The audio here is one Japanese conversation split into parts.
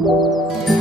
Música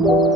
you.